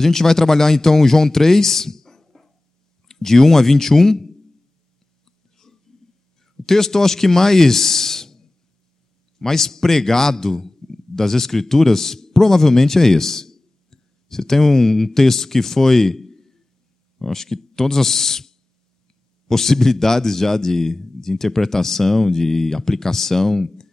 A gente vai trabalhar então João 3, de 1 a 21. O texto, eu acho que mais, mais pregado das Escrituras, provavelmente é esse. Você tem um, texto que foi, acho que todas as possibilidades já de, de interpretação, de aplicação,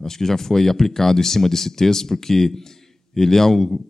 acho que já foi aplicado em cima desse texto, porque ele é o,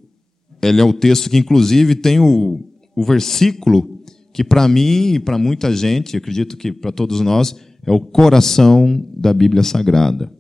ele é o texto que, inclusive, tem o, o versículo que, para mim e para muita gente, acredito que para todos nós, é o coração da Bíblia Sagrada.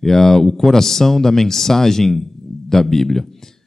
É a, o coração da mensagem da Bíblia.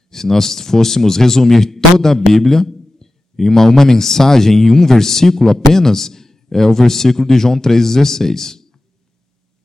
Se nós fôssemos resumir toda a Bíblia em uma, uma mensagem, em um versículo apenas, é o versículo de João 3,16.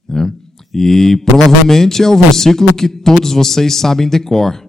Né? E provavelmente é o versículo que todos vocês sabem de cor.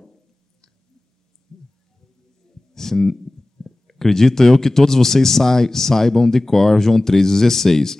Acredito eu que todos vocês saibam de cor João 3,16.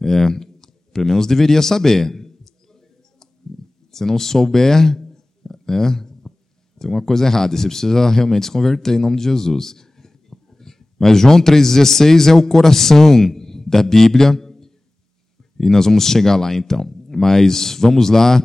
É, pelo menos deveria saber. Se não souber, né, tem uma coisa errada. Você precisa realmente se converter em nome de Jesus. Mas João 3,16 é o coração da Bíblia. E nós vamos chegar lá então. Mas vamos lá.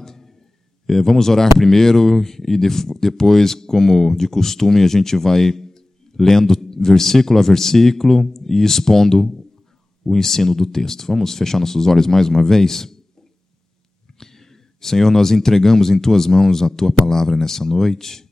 É, vamos orar primeiro e depois, como de costume, a gente vai lendo versículo a versículo e expondo o ensino do texto. Vamos fechar nossos olhos mais uma vez? Senhor, nós entregamos em tuas mãos a tua palavra nessa noite.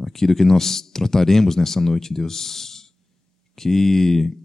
Aquilo que nós trataremos nessa noite, Deus, que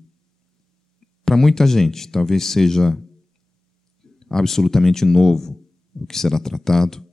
para muita gente talvez seja absolutamente novo o que será tratado.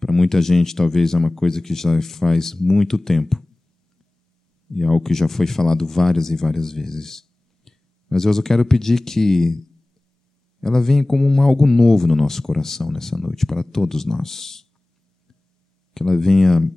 Para muita gente, talvez é uma coisa que já faz muito tempo e é algo que já foi falado várias e várias vezes. Mas Deus, eu quero pedir que ela venha como um algo novo no nosso coração nessa noite, para todos nós. Que ela venha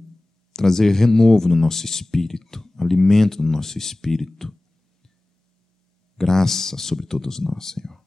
trazer renovo no nosso espírito, alimento no nosso espírito. Graça sobre todos nós, Senhor.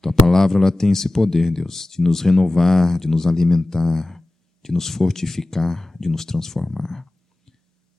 Tua palavra ela tem esse poder, Deus, de nos renovar, de nos alimentar, de nos fortificar, de nos transformar.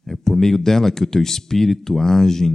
É por meio dela que o teu espírito age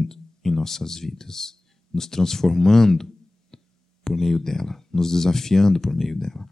em, nossas vidas, nos transformando por meio dela, nos desafiando por meio dela.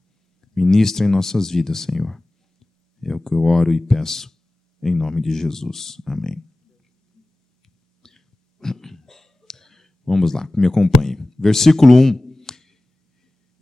Ministra em nossas vidas, Senhor. É o que eu oro e peço em nome de Jesus. Amém. Vamos lá, me acompanhe. Versículo 1.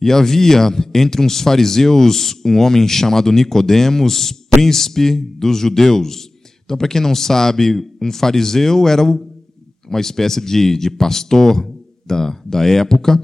E havia entre uns fariseus um homem chamado Nicodemos, príncipe dos judeus. Então, para quem não sabe, um fariseu era uma espécie de, de pastor da, da época,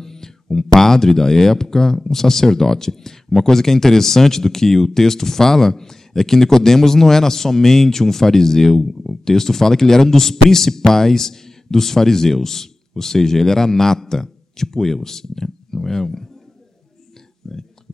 um padre da época, um sacerdote. Uma coisa que é interessante do que o texto fala é que Nicodemos não era somente um fariseu. O texto fala que ele era um dos principais dos fariseus. Ou seja, ele era nata, tipo eu, assim, né? Não é um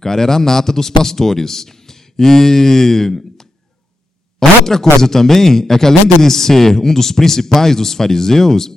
cara era a nata dos pastores. E outra coisa também é que além dele ser um dos principais dos fariseus,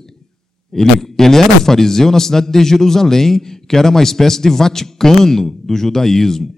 ele, ele era fariseu na cidade de Jerusalém, que era uma espécie de Vaticano do judaísmo.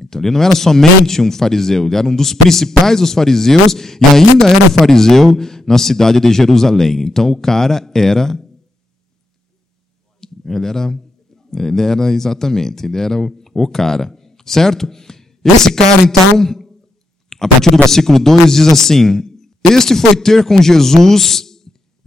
Então ele não era somente um fariseu, ele era um dos principais dos fariseus e ainda era fariseu na cidade de Jerusalém. Então o cara era ele era ele era exatamente, ele era o, o cara. Certo? Esse cara, então, a partir do versículo 2, diz assim: Este foi ter com Jesus,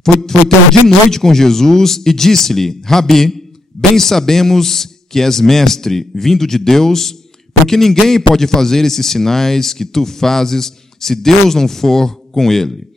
foi, foi ter de noite com Jesus e disse-lhe: Rabi, bem sabemos que és mestre, vindo de Deus, porque ninguém pode fazer esses sinais que tu fazes se Deus não for com ele.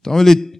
Então ele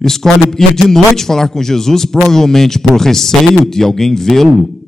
escolhe ir de noite falar com Jesus, provavelmente por receio de alguém vê-lo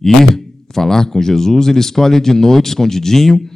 ir falar com Jesus, ele escolhe de noite, escondidinho,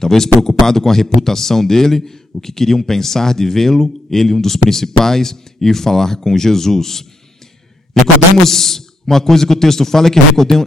talvez preocupado com a reputação dele, o que queriam pensar de vê-lo, ele um dos principais, ir falar com Jesus. Nicodemos, uma coisa que o texto fala é que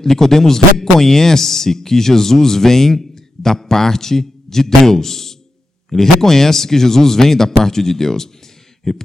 Nicodemos reconhece que Jesus vem da parte de Deus. Ele reconhece que Jesus vem da parte de Deus.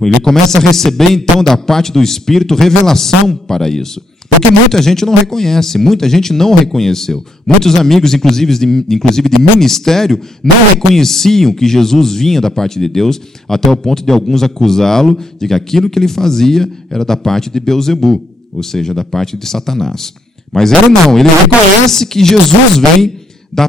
Ele começa a receber então da parte do Espírito revelação para isso. Porque muita gente não reconhece, muita gente não reconheceu. Muitos amigos, inclusive de, inclusive de ministério, não reconheciam que Jesus vinha da parte de Deus, até o ponto de alguns acusá-lo de que aquilo que ele fazia era da parte de Beuzebu, ou seja, da parte de Satanás. Mas ele não, ele reconhece que Jesus vem da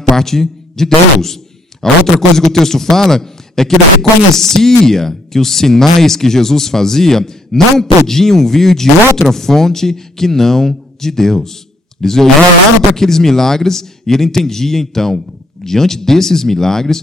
parte de Deus. A outra coisa que o texto fala é que ele reconhecia que os sinais que Jesus fazia não podiam vir de outra fonte que não de Deus. Eles olhavam para aqueles milagres e ele entendia então, diante desses milagres,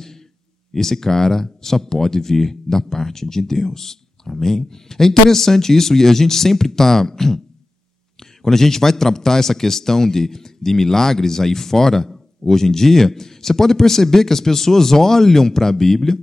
esse cara só pode vir da parte de Deus. Amém? É interessante isso e a gente sempre está. Quando a gente vai tratar essa questão de, de milagres aí fora, hoje em dia, você pode perceber que as pessoas olham para a Bíblia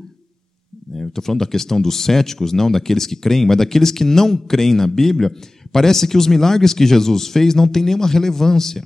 estou falando da questão dos céticos, não daqueles que creem, mas daqueles que não creem na Bíblia, parece que os milagres que Jesus fez não têm nenhuma relevância.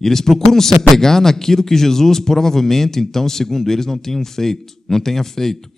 E eles procuram se apegar naquilo que Jesus provavelmente, então, segundo eles, não tenham feito, não tenha feito.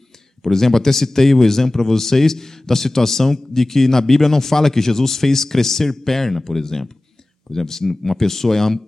Por exemplo, até citei o exemplo para vocês da situação de que na Bíblia não fala que Jesus fez crescer perna, por exemplo. Por exemplo, se uma pessoa é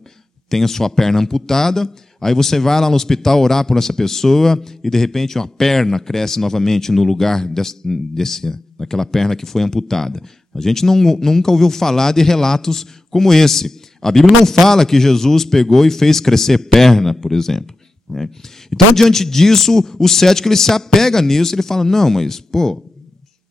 tem a sua perna amputada, Aí você vai lá no hospital orar por essa pessoa e de repente uma perna cresce novamente no lugar desse, desse, daquela perna que foi amputada. A gente não, nunca ouviu falar de relatos como esse. A Bíblia não fala que Jesus pegou e fez crescer perna, por exemplo. Né? Então, diante disso, o cético ele se apega nisso, ele fala: não, mas pô,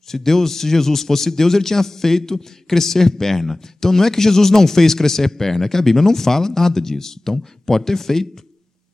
se Deus, se Jesus fosse Deus, ele tinha feito crescer perna. Então não é que Jesus não fez crescer perna, é que a Bíblia não fala nada disso. Então pode ter feito.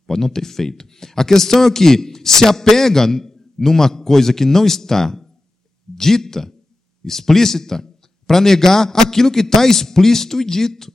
Pode não ter feito. A questão é que se apega numa coisa que não está dita, explícita, para negar aquilo que está explícito e dito.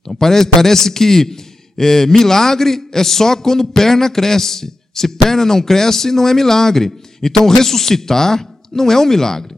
Então parece, parece que é, milagre é só quando perna cresce. Se perna não cresce, não é milagre. Então ressuscitar não é um milagre.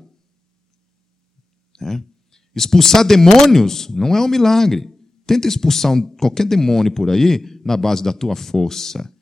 É. Expulsar demônios não é um milagre. Tenta expulsar qualquer demônio por aí na base da tua força,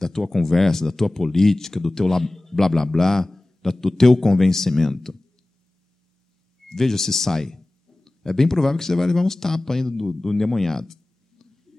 da tua conversa, da tua política, do teu blá blá blá, do teu convencimento. Veja se sai. É bem provável que você vai levar uns tapas ainda do, do endemoniado.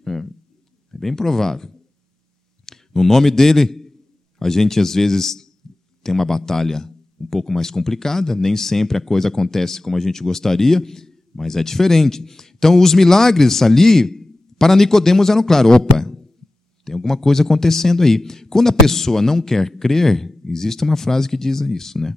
É, é bem provável. No nome dele, a gente às vezes tem uma batalha um pouco mais complicada, nem sempre a coisa acontece como a gente gostaria, mas é diferente. Então, os milagres ali, para Nicodemos eram claros. Opa, tem alguma coisa acontecendo aí. Quando a pessoa não quer crer, existe uma frase que diz isso, né?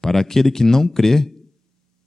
Para aquele que não crê,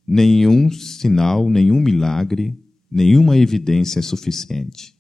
nenhum sinal, nenhum milagre, nenhuma evidência é suficiente.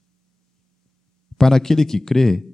Para aquele que crê,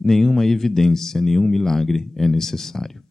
nenhuma evidência, nenhum milagre é necessário.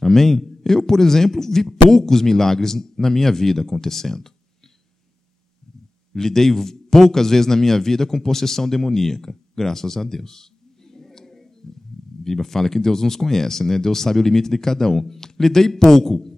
Amém? Eu, por exemplo, vi poucos milagres na minha vida acontecendo. Lidei poucas vezes na minha vida com possessão demoníaca, graças a Deus. A Bíblia fala que Deus nos conhece, né? Deus sabe o limite de cada um. Lidei pouco.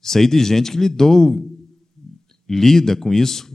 Sei de gente que lidou, lida com isso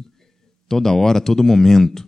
toda hora, todo momento.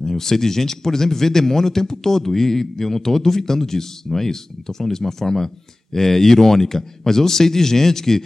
Eu sei de gente que, por exemplo, vê demônio o tempo todo, e eu não estou duvidando disso, não é isso. Não estou falando isso de uma forma é, irônica. Mas eu sei de gente que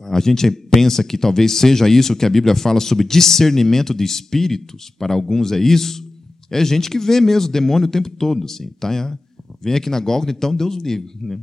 a gente pensa que talvez seja isso que a Bíblia fala sobre discernimento de espíritos, para alguns é isso. É gente que vê mesmo demônio o tempo todo, assim, tá? Vem aqui na Gólgota, então Deus livre, né?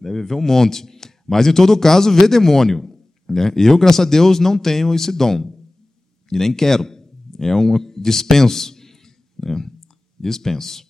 Deve ver um monte. Mas em todo caso, vê demônio. Né? Eu, graças a Deus, não tenho esse dom. E nem quero. É um dispenso. Né? Dispenso.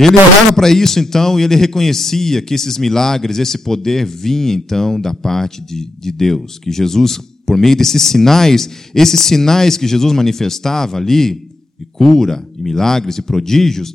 Ele olhava para isso então e ele reconhecia que esses milagres, esse poder vinha então da parte de, de Deus, que Jesus, por meio desses sinais, esses sinais que Jesus manifestava ali, de cura, e milagres e prodígios,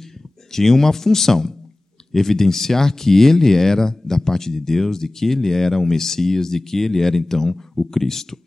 tinham uma função: evidenciar que ele era da parte de Deus, de que ele era o Messias, de que ele era então o Cristo.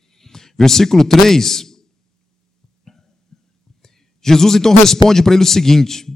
Versículo 3. Jesus então responde para ele o seguinte: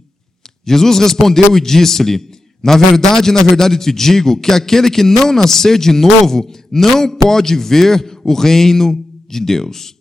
Jesus respondeu e disse-lhe: Na verdade, na verdade te digo que aquele que não nascer de novo não pode ver o reino de Deus.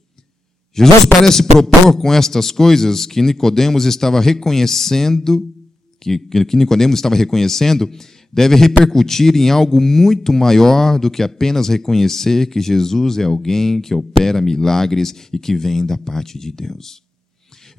Jesus parece propor com estas coisas que Nicodemos estava reconhecendo, que, que Nicodemos estava reconhecendo, deve repercutir em algo muito maior do que apenas reconhecer que Jesus é alguém que opera milagres e que vem da parte de Deus.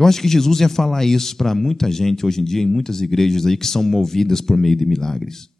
Eu acho que Jesus ia falar isso para muita gente hoje em dia, em muitas igrejas aí que são movidas por meio de milagres.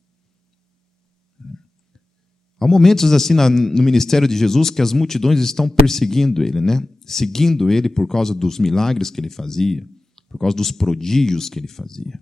Há momentos assim no ministério de Jesus que as multidões estão perseguindo ele, né? Seguindo ele por causa dos milagres que ele fazia, por causa dos prodígios que ele fazia.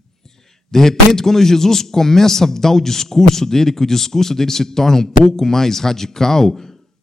De repente, quando Jesus começa a dar o discurso dele, que o discurso dele se torna um pouco mais radical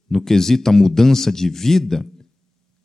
no quesito a mudança de vida,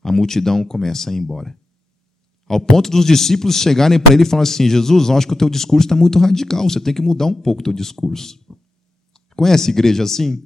a multidão começa a ir embora. Ao ponto dos discípulos chegarem para ele e falar assim: Jesus, eu acho que o teu discurso está muito radical, você tem que mudar um pouco o teu discurso. Conhece igreja assim?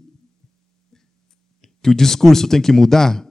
Que o discurso tem que mudar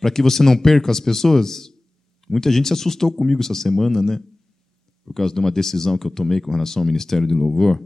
para que você não perca as pessoas? Muita gente se assustou comigo essa semana, né? por causa de uma decisão que eu tomei com relação ao Ministério de Louvor.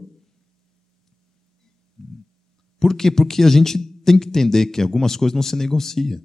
Por quê? Porque a gente tem que entender que algumas coisas não se negociam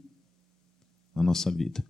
na nossa vida.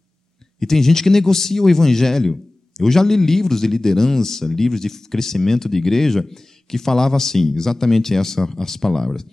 E tem gente que negocia o Evangelho. Eu já li livros de liderança, livros de crescimento de igreja, que falava assim, exatamente essas as palavras.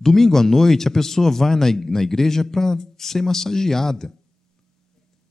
Domingo à noite, a pessoa vai na igreja para ser massageada.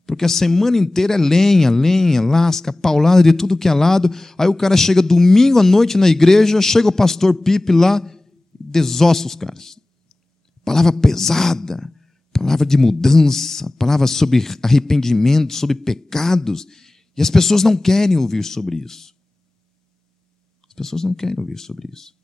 Porque a semana inteira é lenha, lenha, lasca, paulada de tudo que é lado. Aí o cara chega domingo à noite na igreja, chega o pastor Pipe lá, desossa os caras. Palavra pesada, palavra de mudança, palavra sobre arrependimento, sobre pecados. E as pessoas não querem ouvir sobre isso. As pessoas não querem ouvir sobre isso.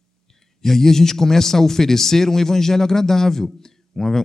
E aí a gente começa a oferecer um evangelho agradável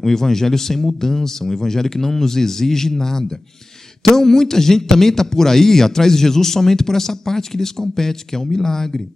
um evangelho sem mudança, um evangelho que não nos exige nada. Então, muita gente também está por aí, atrás de Jesus, somente por essa parte que lhes compete, que é um milagre.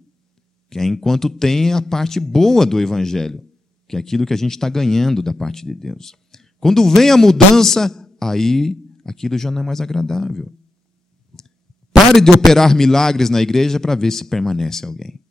Que é enquanto tem a parte boa do evangelho, que é aquilo que a gente está ganhando da parte de Deus. Quando vem a mudança, aí aquilo já não é mais agradável. Pare de operar milagres na igreja para ver se permanece alguém.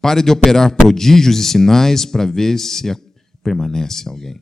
Pare de operar prodígios e sinais para ver se permanece alguém.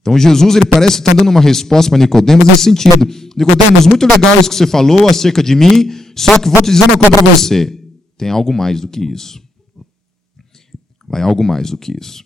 Então Jesus ele parece estar dando uma resposta para Nicodemos nesse sentido. Nicodemos, muito legal isso que você falou acerca de mim, só que vou te dizer uma coisa para você. Tem algo mais do que isso. Vai algo mais do que isso.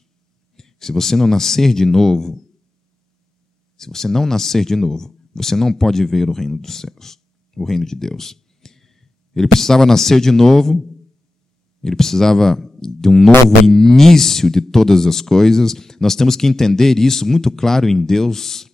Se você não nascer de novo, se você não nascer de novo, você não pode ver o reino dos céus, o reino de Deus. Ele precisava nascer de novo, ele precisava de um novo início de todas as coisas. Nós temos que entender isso muito claro em Deus,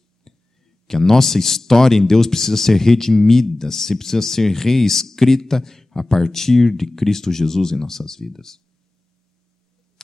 que a nossa história em Deus precisa ser redimida, precisa ser reescrita a partir de Cristo Jesus em nossas vidas.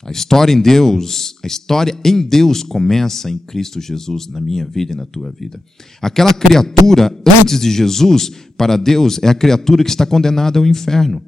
A história em Deus, a história em Deus começa em Cristo Jesus, na minha vida e na tua vida. Aquela criatura antes de Jesus, para Deus, é a criatura que está condenada ao inferno.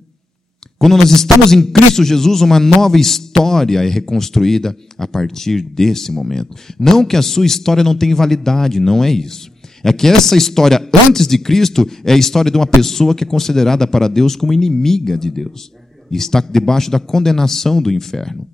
Quando nós estamos em Cristo Jesus, uma nova história é reconstruída a partir desse momento. Não que a sua história não tenha validade, não é isso. É que essa história antes de Cristo é a história de uma pessoa que é considerada para Deus como inimiga de Deus e está debaixo da condenação do inferno.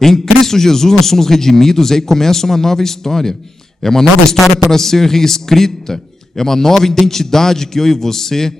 Em Cristo Jesus nós somos redimidos e aí começa uma nova história. É uma nova história para ser reescrita. É uma nova identidade que eu e você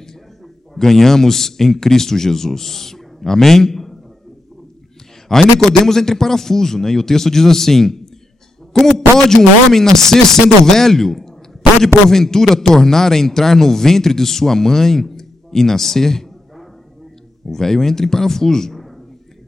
ganhamos em Cristo Jesus. Amém? Aí Nicodemos entra em parafuso, né? E o texto diz assim: Como pode um homem nascer sendo velho? Pode porventura tornar a entrar no ventre de sua mãe e nascer? O velho entra em parafuso.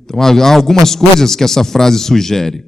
Então há algumas coisas que essa frase sugere.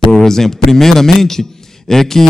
Por exemplo, primeiramente, é que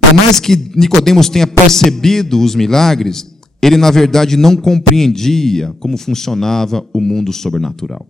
por mais que Nicodemos tenha percebido os milagres, ele na verdade não compreendia como funcionava o mundo sobrenatural.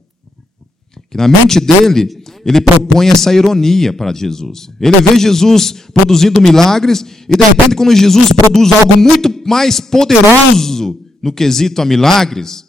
Que na mente dele, ele propõe essa ironia para Jesus. Ele vê Jesus produzindo milagres e de repente quando Jesus produz algo muito mais poderoso no quesito a milagres,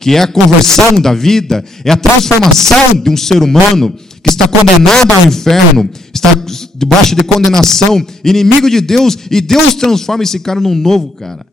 que é a conversão da vida, é a transformação de um ser humano que está condenado ao inferno, está debaixo de condenação, inimigo de Deus, e Deus transforma esse cara num novo cara.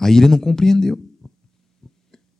Aí ele não compreendeu.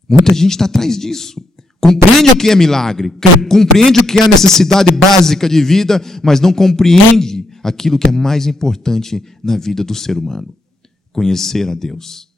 Muita gente está atrás disso. Compreende o que é milagre, compreende o que é a necessidade básica de vida, mas não compreende aquilo que é mais importante na vida do ser humano: conhecer a Deus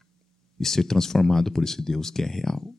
e ser transformado por esse Deus que é real.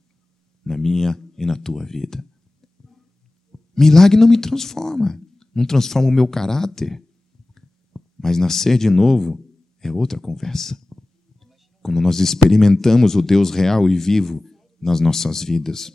Na minha e na tua vida. Milagre não me transforma, não transforma o meu caráter. Mas nascer de novo é outra conversa. Quando nós experimentamos o Deus real e vivo nas nossas vidas.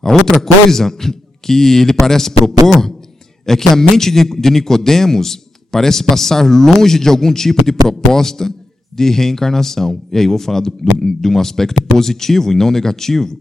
A outra coisa que ele parece propor é que a mente de Nicodemos parece passar longe de algum tipo de proposta de reencarnação. E aí eu vou falar do, do, de um aspecto positivo e não negativo.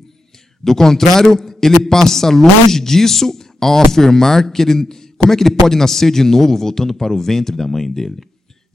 Do contrário, ele passa longe disso ao afirmar que ele, como é que ele pode nascer de novo voltando para o ventre da mãe dele?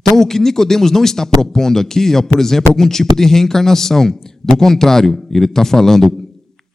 Então, o que Nicodemos não está propondo aqui é, por exemplo, algum tipo de reencarnação. Do contrário, ele está falando,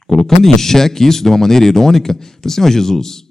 colocando em xeque isso de uma maneira irônica, assim, ó oh, Jesus,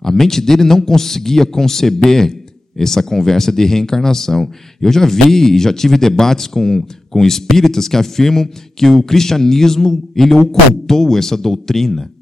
a mente dele não conseguia conceber essa conversa de reencarnação. Eu já vi e já tive debates com, com espíritas que afirmam que o cristianismo ele ocultou essa doutrina,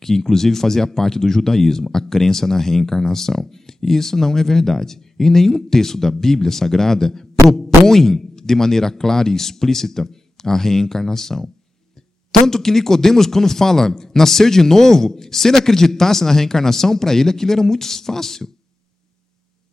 que inclusive fazia parte do judaísmo, a crença na reencarnação. E isso não é verdade. Em nenhum texto da Bíblia Sagrada propõe de maneira clara e explícita a reencarnação. Tanto que Nicodemos, quando fala nascer de novo, se ele acreditasse na reencarnação, para ele aquilo era muito fácil.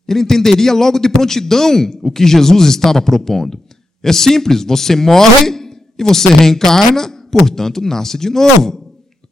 Ele entenderia logo de prontidão o que Jesus estava propondo. É simples, você morre e você reencarna, portanto, nasce de novo.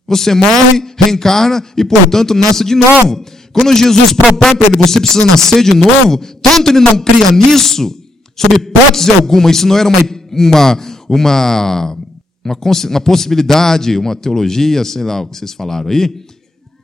Você morre, reencarna e, portanto, nasce de novo. Quando Jesus propõe para ele, você precisa nascer de novo, tanto ele não cria nisso, sob hipótese alguma, isso não era uma, uma, uma, uma, uma possibilidade, uma teologia, sei lá o que vocês falaram aí,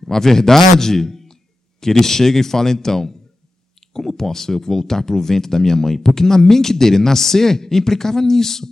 uma verdade, que ele chega e fala então, como posso eu voltar para o ventre da minha mãe? Porque na mente dele, nascer implicava nisso.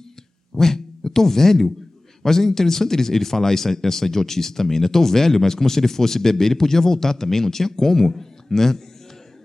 Ué, eu estou velho, mas é interessante ele, ele falar essa, essa idiotice também, né? Estou velho, mas como se ele fosse bebê, ele podia voltar também, não tinha como, né?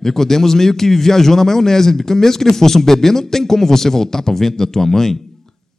Nicodemos meio que viajou na maionese, porque mesmo que ele fosse um bebê, não tem como você voltar para o ventre da tua mãe.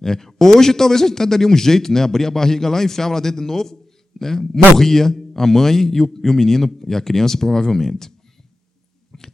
É. Hoje talvez a gente daria um jeito, né? Abria a barriga lá, enfiava lá dentro de novo, né? morria a mãe e o, e o menino e a criança provavelmente.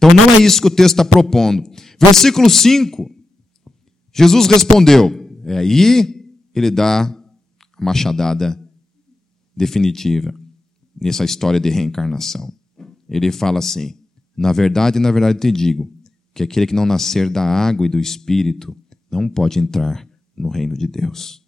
Então não é isso que o texto está propondo. Versículo 5, Jesus respondeu. É aí ele dá machadada definitiva nessa história de reencarnação. Ele fala assim: Na verdade, na verdade te digo, que aquele que não nascer da água e do espírito não pode entrar no reino de Deus.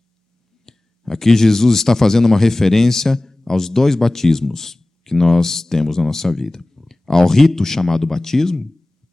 Aqui Jesus está fazendo uma referência aos dois batismos que nós temos na nossa vida. Ao rito chamado batismo,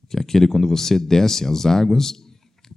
que é aquele quando você desce as águas,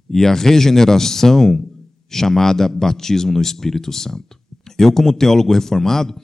e a regeneração chamada batismo no Espírito Santo. Eu, como teólogo reformado,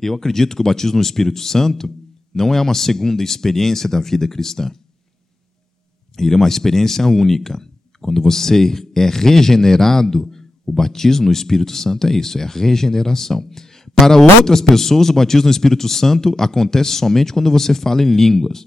eu acredito que o batismo no Espírito Santo não é uma segunda experiência da vida cristã. Ele é uma experiência única. Quando você é regenerado, o batismo no Espírito Santo é isso, é a regeneração. Para outras pessoas, o batismo no Espírito Santo acontece somente quando você fala em línguas.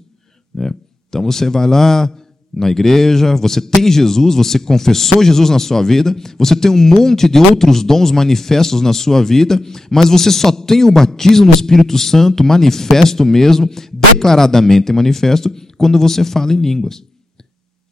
Né? Então você vai lá, na igreja, você tem Jesus, você confessou Jesus na sua vida, você tem um monte de outros dons manifestos na sua vida, mas você só tem o batismo no Espírito Santo manifesto mesmo, declaradamente manifesto, quando você fala em línguas.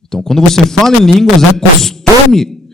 Então, quando você fala em línguas, é costume,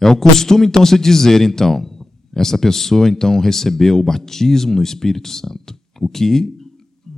é o costume então se dizer, então, essa pessoa então recebeu o batismo no Espírito Santo, o que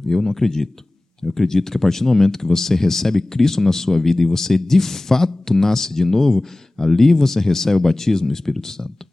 eu não acredito. Eu acredito que a partir do momento que você recebe Cristo na sua vida e você de fato nasce de novo, ali você recebe o batismo no Espírito Santo.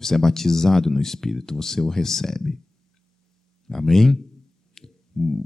Você é batizado no Espírito, você o recebe. Amém?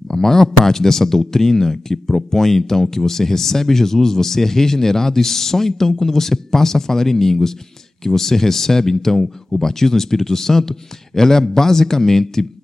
A maior parte dessa doutrina que propõe então que você recebe Jesus, você é regenerado e só então quando você passa a falar em línguas que você recebe então o batismo no Espírito Santo, ela é basicamente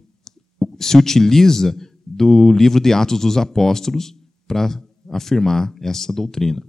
se utiliza do livro de Atos dos Apóstolos para afirmar essa doutrina,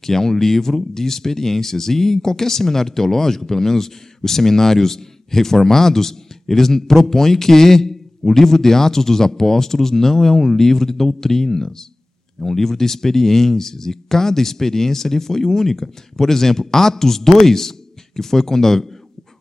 que é um livro de experiências. E em qualquer seminário teológico, pelo menos os seminários reformados, eles propõem que o livro de Atos dos Apóstolos não é um livro de doutrinas, é um livro de experiências. E cada experiência ali foi única. Por exemplo, Atos 2, que foi quando a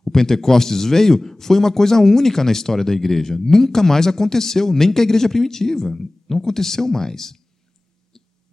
o Pentecostes veio, foi uma coisa única na história da igreja. Nunca mais aconteceu, nem com a igreja primitiva. Não aconteceu mais.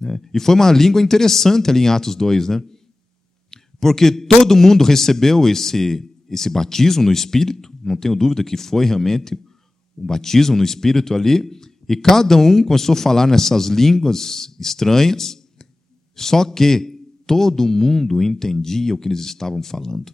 Né? E foi uma língua interessante ali em Atos 2, né? Porque todo mundo recebeu esse, esse batismo no Espírito, não tenho dúvida que foi realmente o batismo no Espírito ali, e cada um começou a falar nessas línguas estranhas, só que todo mundo entendia o que eles estavam falando.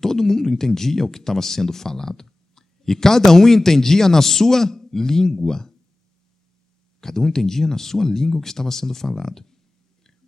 Todo mundo entendia o que estava sendo falado. E cada um entendia na sua língua. Cada um entendia na sua língua o que estava sendo falado.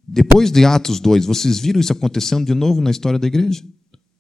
Depois de Atos 2, vocês viram isso acontecendo de novo na história da igreja?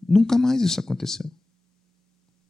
Nunca mais isso aconteceu.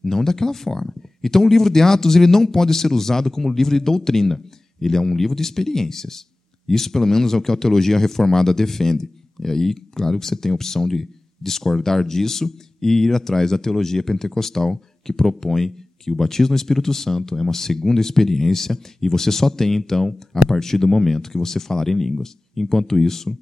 Não daquela forma. Então o livro de Atos ele não pode ser usado como livro de doutrina. Ele é um livro de experiências. Isso, pelo menos, é o que a teologia reformada defende. E aí, claro que você tem a opção de discordar disso e ir atrás da teologia pentecostal, que propõe que o batismo no Espírito Santo é uma segunda experiência e você só tem, então, a partir do momento que você falar em línguas. Enquanto isso,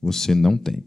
você não tem.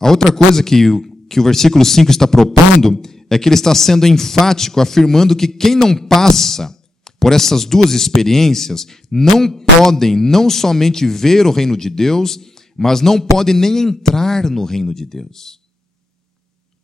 A outra coisa que, que o versículo 5 está propondo é que ele está sendo enfático, afirmando que quem não passa por essas duas experiências não podem não somente ver o reino de Deus, mas não podem nem entrar no reino de Deus.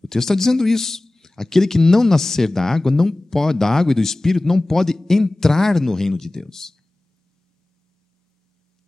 O texto está dizendo isso. Aquele que não nascer da água, não pode, da água e do Espírito, não pode entrar no reino de Deus.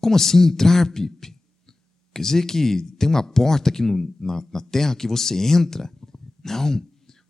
Como assim entrar, Pipe? Quer dizer que tem uma porta aqui no, na, na terra que você entra? Não.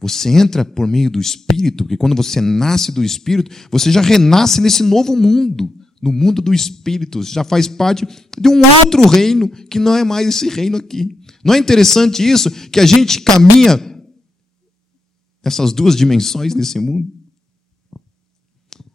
Você entra por meio do Espírito, porque quando você nasce do Espírito, você já renasce nesse novo mundo, no mundo do Espírito. Você já faz parte de um outro reino que não é mais esse reino aqui. Não é interessante isso? Que a gente caminha nessas duas dimensões nesse mundo?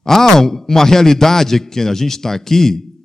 Há uma realidade que a gente está aqui,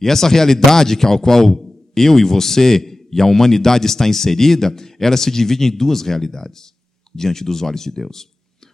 e essa realidade que ao qual eu e você e a humanidade está inserida, ela se divide em duas realidades diante dos olhos de Deus.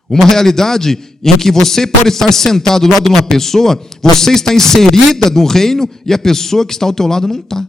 Uma realidade em que você pode estar sentado do lado de uma pessoa, você está inserida no reino e a pessoa que está ao teu lado não está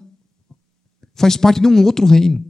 faz parte de um outro reino.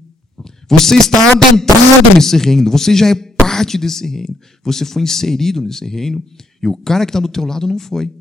Você está adentrado nesse reino, você já é parte desse reino. Você foi inserido nesse reino e o cara que está do teu lado não foi.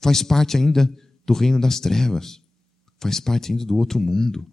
Faz parte ainda do reino das trevas. Faz parte ainda do outro mundo.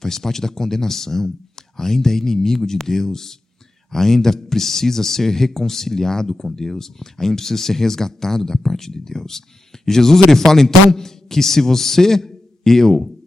Faz parte da condenação. Ainda é inimigo de Deus. Ainda precisa ser reconciliado com Deus. Ainda precisa ser resgatado da parte de Deus. E Jesus ele fala então que se você, eu,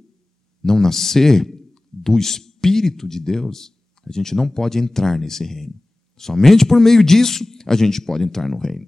não nascer do Espírito de Deus, a gente não pode entrar nesse reino. Somente por meio disso a gente pode entrar no reino.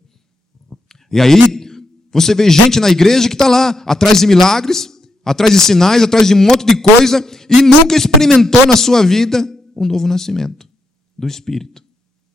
E aí, você vê gente na igreja que está lá, atrás de milagres, atrás de sinais, atrás de um monte de coisa, e nunca experimentou na sua vida o um novo nascimento do Espírito,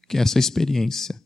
que é essa experiência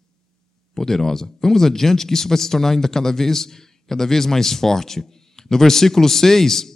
poderosa. Vamos adiante, que isso vai se tornar ainda cada vez, cada vez mais forte. No versículo 6,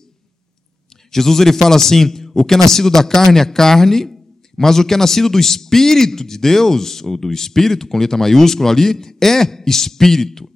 Jesus ele fala assim: o que é nascido da carne é carne, mas o que é nascido do Espírito de Deus, ou do Espírito, com letra maiúscula ali, é Espírito.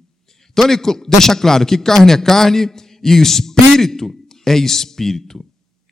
Então ele deixa claro que carne é carne e Espírito é Espírito.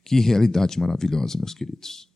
Que realidade maravilhosa, meus queridos.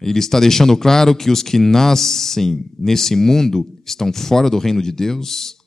Ele está deixando claro que os que nascem nesse mundo estão fora do reino de Deus,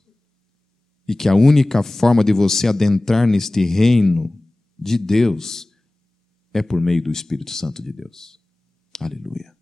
e que a única forma de você adentrar neste reino de Deus é por meio do Espírito Santo de Deus. Aleluia.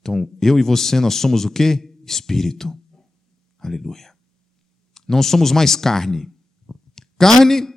Então, eu e você, nós somos o que? Espírito. Aleluia. Não somos mais carne. Carne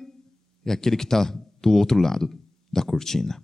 é aquele que está do outro lado da cortina.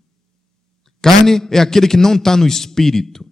Carne é aquele que não está no Espírito.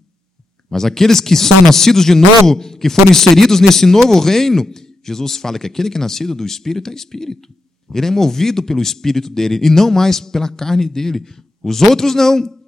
Mas aqueles que são nascidos de novo, que foram inseridos nesse novo reino, Jesus fala que aquele que é nascido do Espírito é Espírito. Ele é movido pelo Espírito dele e não mais pela carne dele. Os outros não.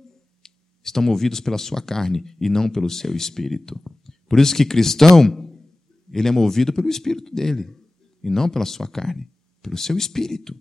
Estão movidos pela sua carne e não pelo seu Espírito. Por isso que cristão, ele é movido pelo Espírito dele e não pela sua carne, pelo seu Espírito.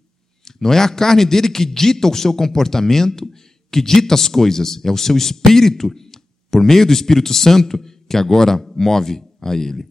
Não é a carne dele que dita o seu comportamento, que dita as coisas. É o seu Espírito, por meio do Espírito Santo, que agora move a ele.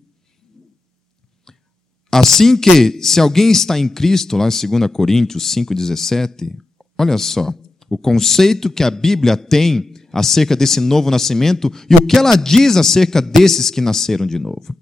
Assim que, se alguém está em Cristo, lá em 2 Coríntios 5,17, olha só, o conceito que a Bíblia tem acerca desse novo nascimento e o que ela diz acerca desses que nasceram de novo.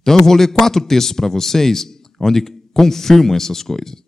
Então eu vou ler quatro textos para vocês, onde confirmam essas coisas.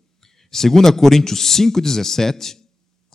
2 Coríntios 5,17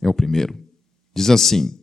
é o primeiro. Diz assim: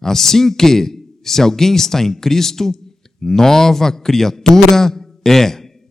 Assim que, se alguém está em Cristo, nova criatura é.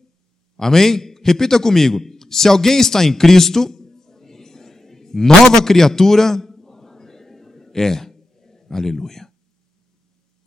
Amém? Repita comigo. Se alguém está em Cristo, nova criatura é. Aleluia.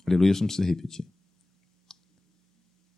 Aleluia, isso não precisa repetir.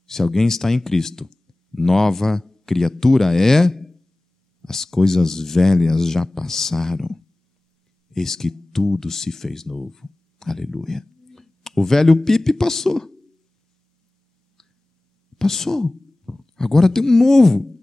Se alguém está em Cristo, nova criatura é. As coisas velhas já passaram. Eis que tudo se fez novo. Aleluia. O velho Pipe passou. Passou. Agora tem um novo.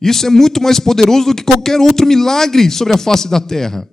Isso é muito mais poderoso do que qualquer outro milagre sobre a face da terra.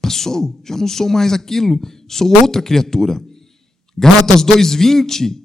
Passou, já não sou mais aquilo, sou outra criatura. Gálatas 2:20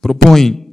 propõe: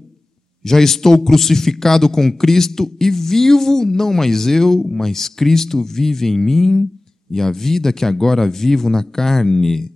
Já estou crucificado com Cristo e vivo não mais eu, mas Cristo vive em mim, e a vida que agora vivo na carne,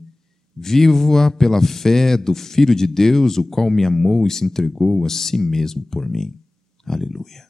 vivo-a pela fé do Filho de Deus, o qual me amou e se entregou a si mesmo por mim. Aleluia.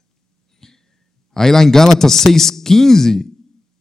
Aí lá em Gálatas 6,15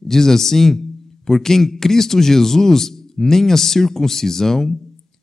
diz assim: Porque em Cristo Jesus nem a circuncisão,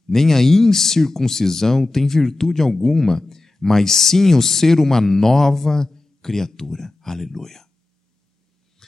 nem a incircuncisão tem virtude alguma, mas sim o ser uma nova criatura. Aleluia.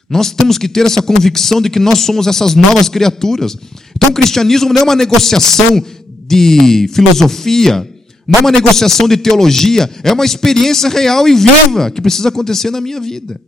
Nós temos que ter essa convicção de que nós somos essas novas criaturas. Então, o cristianismo não é uma negociação de filosofia, não é uma negociação de teologia, é uma experiência real e viva que precisa acontecer na minha vida.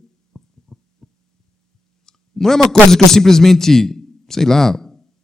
Não é uma coisa que eu simplesmente, sei lá,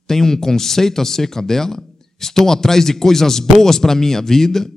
tenho um conceito acerca dela, estou atrás de coisas boas para a minha vida,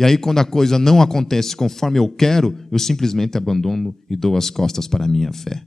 e aí, quando a coisa não acontece conforme eu quero, eu simplesmente abandono e dou as costas para a minha fé.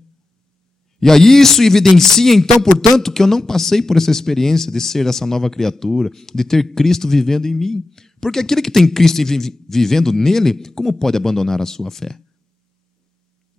E aí isso evidencia, então, portanto, que eu não passei por essa experiência de ser essa nova criatura, de ter Cristo vivendo em mim. Porque aquele que tem Cristo vivendo nele, como pode abandonar a sua fé?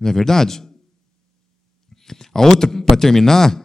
Não é verdade? A outra, para terminar,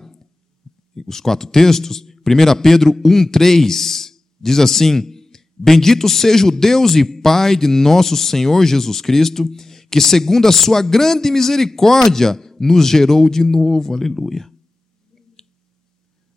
os quatro textos, 1 Pedro 1,3 diz assim: Bendito seja o Deus e Pai de nosso Senhor Jesus Cristo, que, segundo a sua grande misericórdia, nos gerou de novo. Aleluia.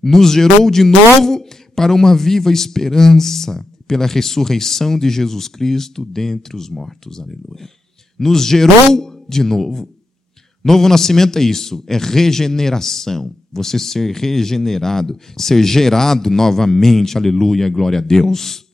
Nos gerou de novo para uma viva esperança, pela ressurreição de Jesus Cristo dentre os mortos. Aleluia. Nos gerou de novo. Novo nascimento é isso, é regeneração. Você ser regenerado, ser gerado novamente. Aleluia, glória a Deus.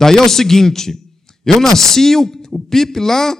Daí é o seguinte: eu nasci, o, o Pipe lá,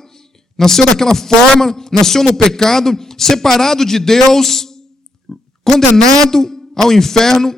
nasceu daquela forma, nasceu no pecado, separado de Deus, condenado ao inferno,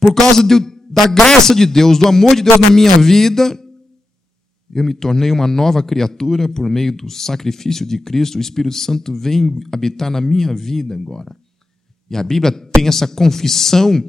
por causa de, da graça de Deus, do amor de Deus na minha vida, eu me tornei uma nova criatura por meio do sacrifício de Cristo. O Espírito Santo vem habitar na minha vida agora. E a Bíblia tem essa confissão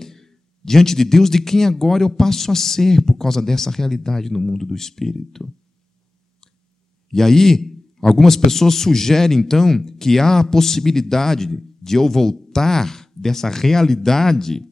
diante de Deus de quem agora eu passo a ser por causa dessa realidade no mundo do espírito. E aí, algumas pessoas sugerem então que há a possibilidade de eu voltar dessa realidade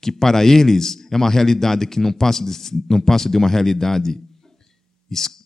que para eles é uma realidade que não passa de, não passa de uma realidade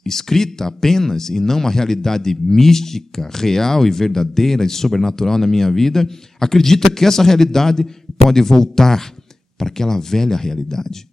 escrita apenas e não uma realidade mística, real e verdadeira e sobrenatural na minha vida, acredita que essa realidade pode voltar para aquela velha realidade.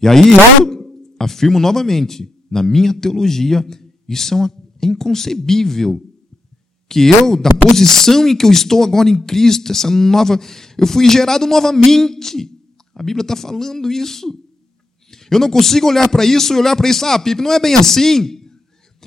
E aí eu afirmo novamente, na minha teologia, isso é, é inconcebível. Que eu, da posição em que eu estou agora em Cristo, essa nova. Eu fui gerado novamente. A Bíblia está falando isso. Eu não consigo olhar para isso e olhar para isso, ah, Pipe, não é bem assim.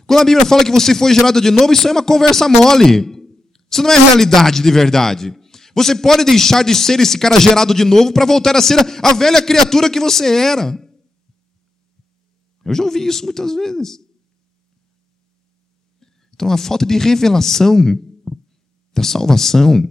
Quando a Bíblia fala que você foi gerado de novo, isso é uma conversa mole. Isso não é realidade de verdade. Você pode deixar de ser esse cara gerado de novo para voltar a ser a velha criatura que você era. Eu já ouvi isso muitas vezes. Então a falta de revelação da salvação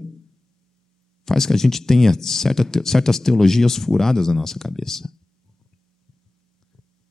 faz que a gente tenha certa, certas teologias furadas na nossa cabeça.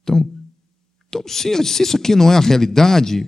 Então, então se, se isso aqui não é a realidade,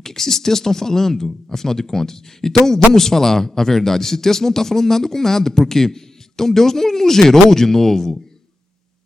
o que esses textos estão falando, afinal de contas? Então, vamos falar a verdade. Esse texto não está falando nada com nada, porque então Deus não nos gerou de novo.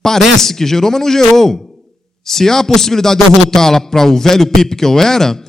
Parece que gerou, mas não gerou. Se há a possibilidade de eu voltar lá para o velho Pipe que eu era,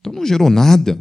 então não gerou nada.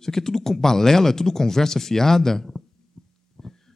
Isso aqui é tudo balela, é tudo conversa fiada.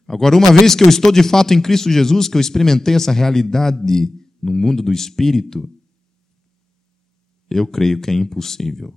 Agora, uma vez que eu estou de fato em Cristo Jesus, que eu experimentei essa realidade no mundo do espírito, eu creio que é impossível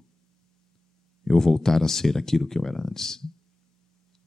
eu voltar a ser aquilo que eu era antes.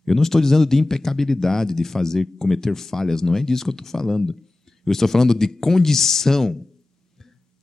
Eu não estou dizendo de impecabilidade, de fazer, cometer falhas, não é disso que eu estou falando. Eu estou falando de condição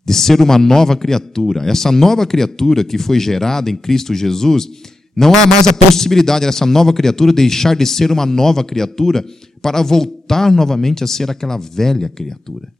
de ser uma nova criatura. Essa nova criatura que foi gerada em Cristo Jesus, não há mais a possibilidade dessa nova criatura deixar de ser uma nova criatura para voltar novamente a ser aquela velha criatura.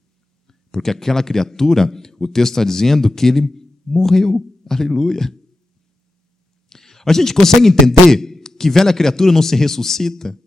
Porque aquela criatura, o texto está dizendo que ele morreu. Aleluia. A gente consegue entender que velha criatura não se ressuscita?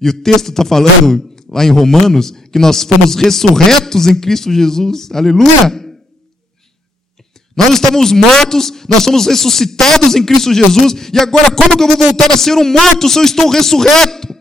E o texto está falando lá em Romanos que nós fomos ressurretos em Cristo Jesus. Aleluia! Nós estamos mortos, nós somos ressuscitados em Cristo Jesus, e agora como que eu vou voltar a ser um morto se eu estou ressurreto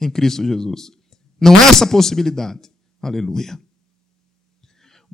em Cristo Jesus? Não há essa possibilidade. Aleluia.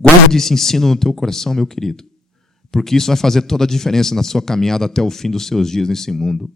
Guarde esse ensino no teu coração, meu querido, porque isso vai fazer toda a diferença na sua caminhada até o fim dos seus dias nesse mundo.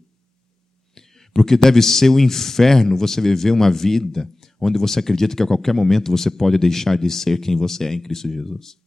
Porque deve ser o inferno você viver uma vida onde você acredita que a qualquer momento você pode deixar de ser quem você é em Cristo Jesus.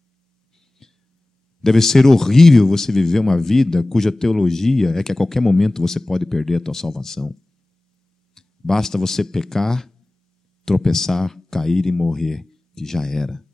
Deve ser horrível você viver uma vida cuja teologia é que a qualquer momento você pode perder a tua salvação. Basta você pecar, tropeçar, cair e morrer, que já era,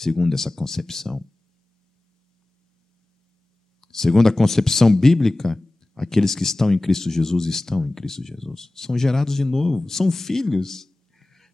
segundo essa concepção. Segundo a concepção bíblica, aqueles que estão em Cristo Jesus estão em Cristo Jesus. São gerados de novo, são filhos.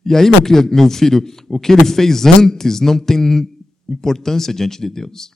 E aí, meu, filho, o que ele fez antes não tem importância diante de Deus.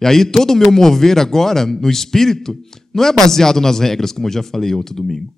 E aí todo o meu mover agora no espírito não é baseado nas regras, como eu já falei outro domingo.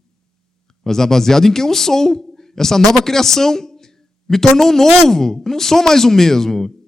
Mas é baseado em quem eu sou. Essa nova criação me tornou novo. Eu não sou mais o mesmo.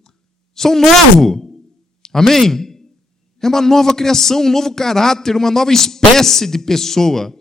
Sou novo. Amém? É uma nova criação, um novo caráter, uma nova espécie de pessoa.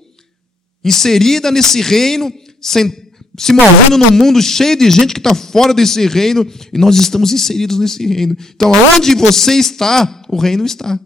Inserida nesse reino, se movendo num mundo cheio de gente que está fora desse reino, e nós estamos inseridos nesse reino. Então, onde você está, o reino está.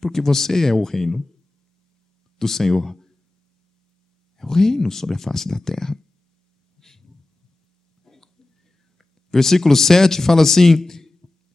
Porque você é o reino do Senhor. É o reino sobre a face da terra. Versículo 7 fala assim: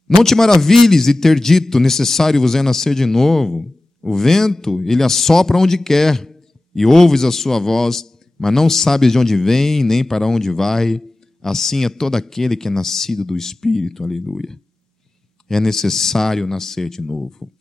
Não te maravilhes de ter dito, necessário vos é nascer de novo. O vento, ele assopra onde quer, e ouves a sua voz, mas não sabes de onde vem, nem para onde vai. Assim é todo aquele que é nascido do Espírito. Aleluia. É necessário nascer de novo.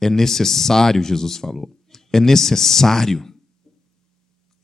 É necessário, Jesus falou. É necessário.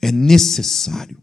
É necessário.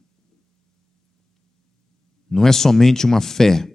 Não é somente uma fé,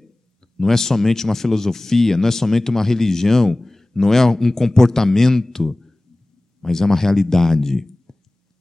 não é somente uma filosofia, não é somente uma religião, não é um comportamento, mas é uma realidade.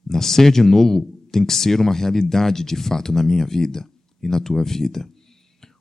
Nascer de novo tem que ser uma realidade de fato na minha vida e na tua vida.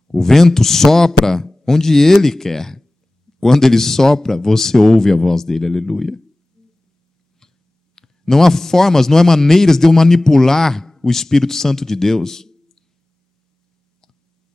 O vento sopra onde ele quer. Quando ele sopra, você ouve a voz dele, aleluia. Não há formas, não há maneiras de eu manipular o Espírito Santo de Deus.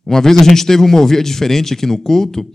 Uma vez a gente teve um mover diferente aqui no culto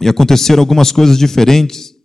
e aconteceram algumas coisas diferentes.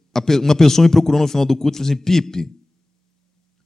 Uma pessoa me procurou no final do culto e falou assim: Pipe,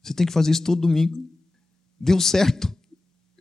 você tem que fazer isso todo domingo. Deu certo.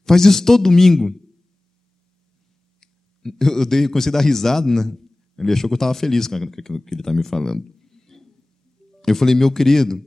Faz isso todo domingo. Eu, dei, comecei a dar risada, né? Ele achou que eu estava feliz com aquilo que ele está me falando. Eu falei, meu querido,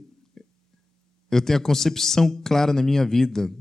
eu tenho a concepção clara na minha vida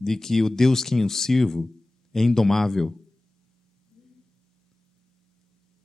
de que o Deus que eu sirvo é indomável.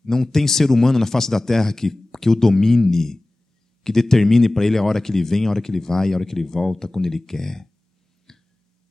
Não tem ser humano na face da terra que, que o domine, que determine para ele a hora que ele vem, a hora que ele vai, a hora que ele volta, quando ele quer.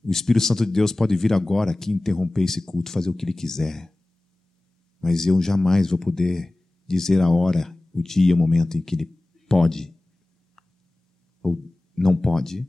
O Espírito Santo de Deus pode vir agora aqui interromper esse culto, fazer o que ele quiser. Mas eu jamais vou poder dizer a hora, o dia, o momento em que ele pode ou não pode.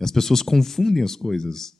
As pessoas confundem as coisas.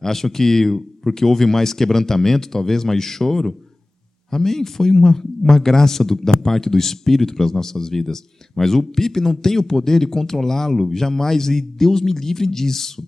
Acham que porque houve mais quebrantamento, talvez mais choro, Amém? Foi uma, uma graça do, da parte do Espírito para as nossas vidas. Mas o Pipe não tem o poder de controlá-lo, jamais, e Deus me livre disso.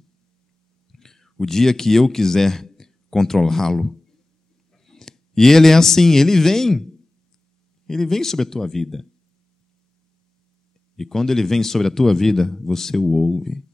o dia que eu quiser controlá-lo. E ele é assim, ele vem. Ele vem sobre a tua vida. E quando ele vem sobre a tua vida, você o ouve.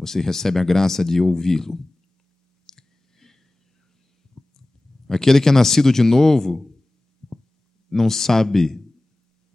Você recebe a graça de ouvi-lo. Aquele que é nascido de novo não sabe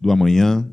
do amanhã,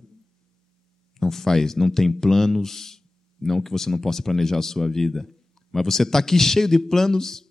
não faz, não tem planos, não que você não possa planejar a sua vida, mas você está aqui cheio de planos.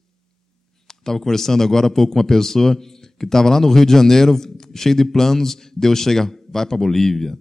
Estava conversando agora há pouco com uma pessoa que estava lá no Rio de Janeiro, cheio de planos. Deus chega, vai para Bolívia,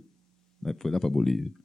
vai foi lá para Bolívia.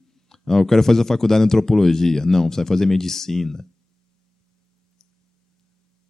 Ah, eu quero fazer a faculdade de antropologia. Não, você vai fazer medicina.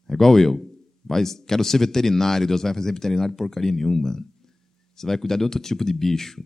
É igual eu. Vai, quero ser veterinário. Deus vai fazer veterinário porcaria nenhuma. Você vai cuidar de outro tipo de bicho.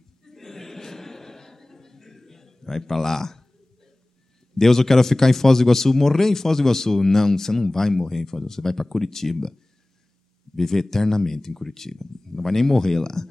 Vai para lá. Deus, eu quero ficar em Foz do Iguaçu, morrer em Foz do Iguaçu. Não, você não vai morrer em Foz do Iguaçu, você vai para Curitiba. Viver eternamente em Curitiba. Não vai nem morrer lá.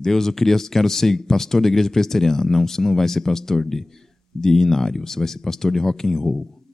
Deus, eu queria, quero ser pastor da igreja presbiteriana. Não, você não vai ser pastor de, de inário, você vai ser pastor de rock and roll.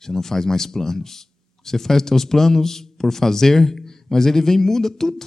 Você não faz mais planos. Você faz teus planos por fazer, mas ele vem e muda tudo.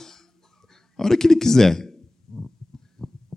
A hora que ele quiser.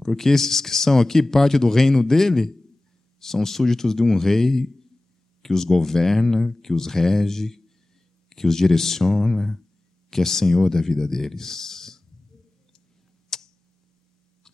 Porque esses que são aqui, parte do reino dele, são súditos de um rei que os governa, que os rege, que os direciona, que é senhor da vida deles.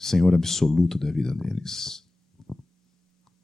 Senhor absoluto da vida deles.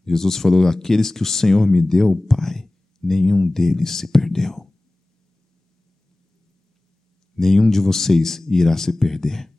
Jesus falou: Aqueles que o Senhor me deu, Pai, nenhum deles se perdeu nenhum de vocês irá se perder,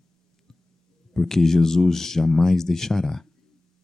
porque Jesus jamais deixará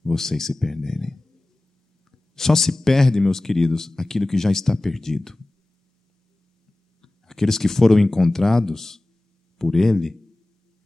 vocês se perderem. Só se perde, meus queridos, aquilo que já está perdido. Aqueles que foram encontrados por Ele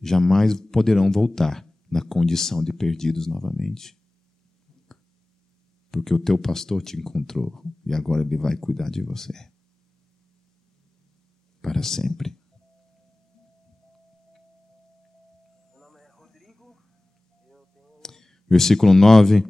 jamais poderão voltar na condição de perdidos novamente. Porque o teu pastor te encontrou e agora ele vai cuidar de você. Para sempre. Versículo 9.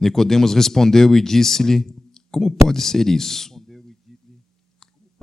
Nicodemos respondeu e disse-lhe: Como pode ser isso?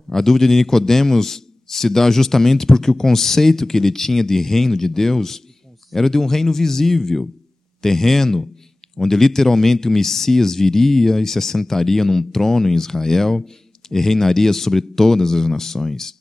A dúvida de Nicodemos se dá justamente porque o conceito que ele tinha de reino de Deus era de um reino visível, terreno, onde literalmente o Messias viria e se assentaria num trono em Israel e reinaria sobre todas as nações.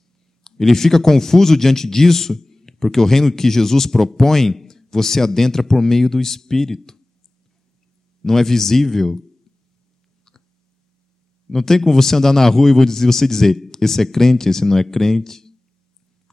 Ele fica confuso diante disso, porque o reino que Jesus propõe você adentra por meio do Espírito. Não é visível. Não tem como você andar na rua e você dizer, esse é crente, esse não é crente.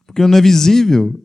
Porque não é visível.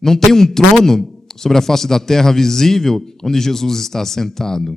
Não tem um trono sobre a face da terra visível onde Jesus está sentado.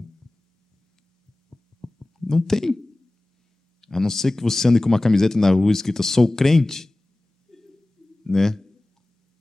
Não tem. A não ser que você ande com uma camiseta na rua escrita sou crente, né?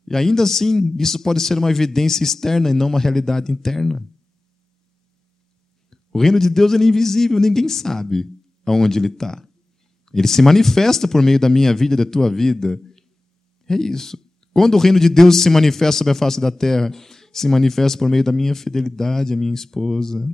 E ainda assim, isso pode ser uma evidência externa e não uma realidade interna. O reino de Deus é invisível, ninguém sabe aonde ele está. Ele se manifesta por meio da minha vida, da tua vida. É isso. Quando o reino de Deus se manifesta sobre a face da terra, se manifesta por meio da minha fidelidade à minha esposa,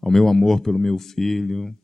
ao meu amor pelo meu filho,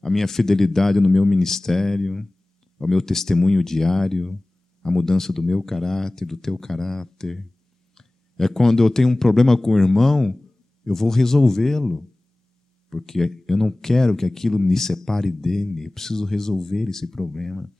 à minha fidelidade no meu ministério, ao meu testemunho diário, a mudança do meu caráter, do teu caráter. É quando eu tenho um problema com o irmão, eu vou resolvê-lo. Porque eu não quero que aquilo me separe dele. Eu preciso resolver esse problema.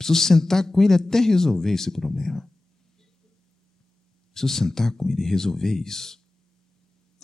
Preciso sentar com ele até resolver esse problema. Preciso sentar com ele e resolver isso.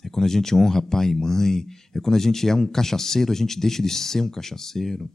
É quando a gente honra pai e mãe. É quando a gente é um cachaceiro, a gente deixa de ser um cachaceiro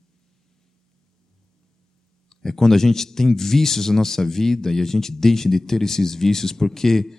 é quando a gente tem vícios na nossa vida e a gente deixa de ter esses vícios porque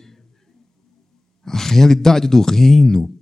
a realidade do reino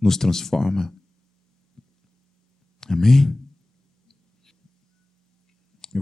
nos transforma. Amém?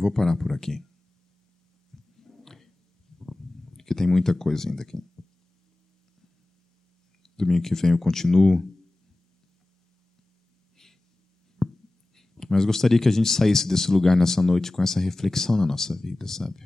Vou parar por aqui. Porque tem muita coisa ainda aqui. Domingo que vem eu continuo. Mas gostaria que a gente saísse desse lugar nessa noite com essa reflexão na nossa vida, sabe?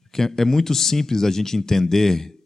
Porque é muito simples a gente entender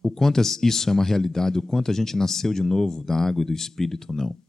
o quanto isso é uma realidade, o quanto a gente nasceu de novo da água e do Espírito ou não.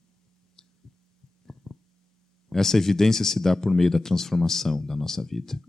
Essa evidência se dá por meio da transformação da nossa vida,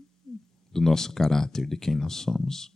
do nosso caráter, de quem nós somos.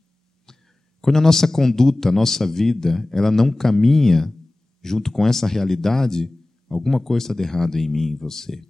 Quando a nossa conduta, a nossa vida, ela não caminha junto com essa realidade, alguma coisa está de errado em mim e em você.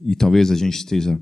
E talvez a gente esteja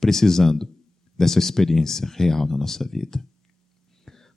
precisando dessa experiência real na nossa vida.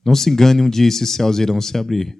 Não se engane, um dia esses céus irão se abrir.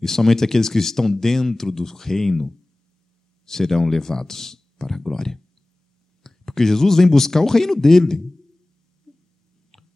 E somente aqueles que estão dentro do reino serão levados para a glória. Porque Jesus vem buscar o reino dele.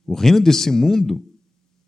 O reino desse mundo,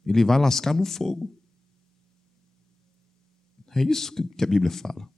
ele vai lascar no fogo. É isso que a Bíblia fala.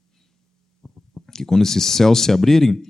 Que quando esses céus se abrirem,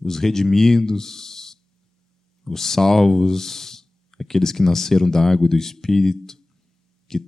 os redimidos, os salvos, aqueles que nasceram da água e do Espírito, que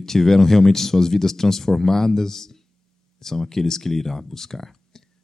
tiveram realmente suas vidas transformadas, são aqueles que ele irá buscar.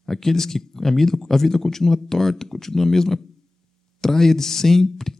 Aqueles que a vida, a vida continua torta, continua a mesma traia de sempre,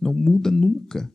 não muda nunca.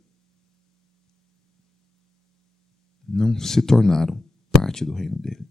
Não se tornaram parte do reino dele.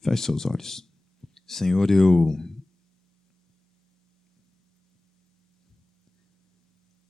Feche seus olhos. Senhor, eu.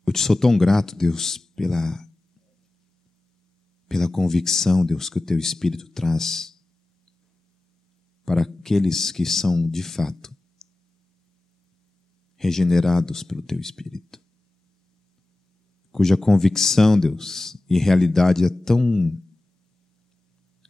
Eu te sou tão grato, Deus, pela pela convicção, Deus, que o teu Espírito traz para aqueles que são, de fato, regenerados pelo teu Espírito, cuja convicção, Deus, e realidade é tão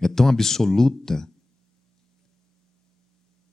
é tão absoluta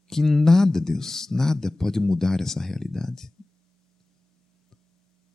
que nada, Deus, nada pode mudar essa realidade.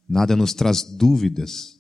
Nada nos traz dúvidas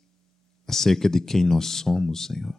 acerca de quem nós somos, Senhor.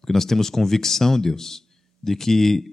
Porque nós temos convicção, Deus, de que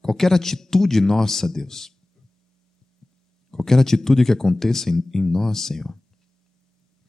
qualquer atitude nossa, Deus, qualquer atitude que aconteça em, em nós, Senhor,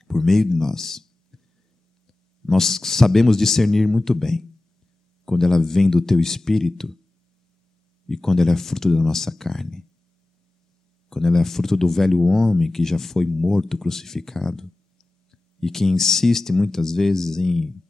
por meio de nós, nós sabemos discernir muito bem quando ela vem do teu espírito e quando ela é fruto da nossa carne. Quando ela é fruto do velho homem que já foi morto, crucificado e que insiste muitas vezes em,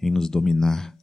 em nos dominar.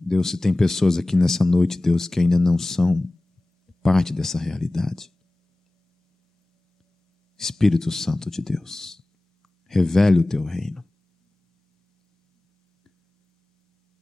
Deus, se tem pessoas aqui nessa noite, Deus, que ainda não são parte dessa realidade. Espírito Santo de Deus, revele o teu reino.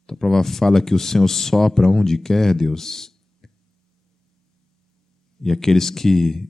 A prova fala que o Senhor sopra onde quer, Deus. E aqueles que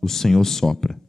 o Senhor sopra,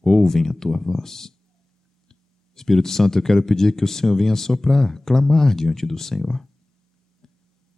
ouvem a tua voz. Espírito Santo, eu quero pedir que o Senhor venha soprar, clamar diante do Senhor.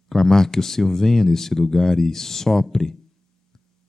Clamar que o Senhor venha nesse lugar e sopre,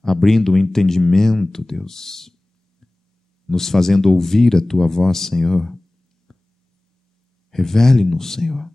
abrindo o entendimento, Deus, nos fazendo ouvir a tua voz, Senhor. Revele-nos, Senhor.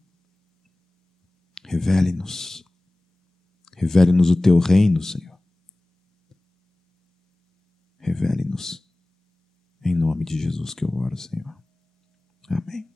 Revele-nos. Revele-nos o teu reino, Senhor. Revele-nos. Em nome de Jesus que eu oro, Senhor. Amém.